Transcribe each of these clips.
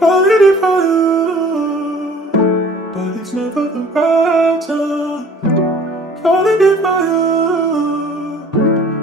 falling for you, but it's never the right time. Falling for you,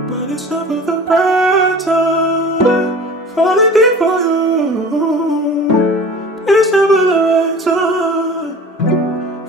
but it's never the right time. Falling deep for you, it's never the right time.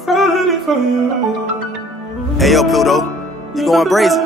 Falling for you. Hey yo, Pluto, you going Brazy?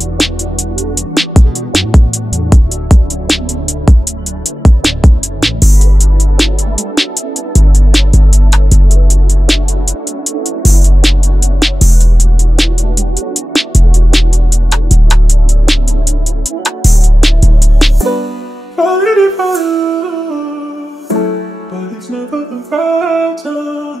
fragile,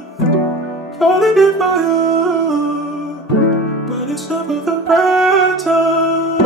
falling for you. But it's the fragile,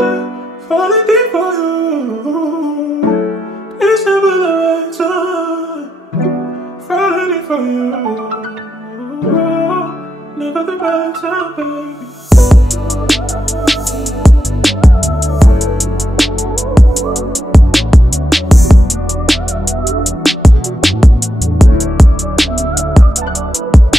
falling for you. It's falling for you. Never the fragile, baby.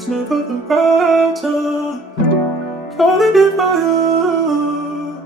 it's never the right time. Calling it for you,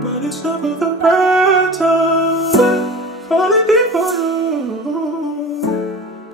but it's never the right time. Calling it for you,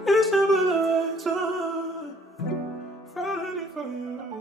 it's never the right time. Calling it for you.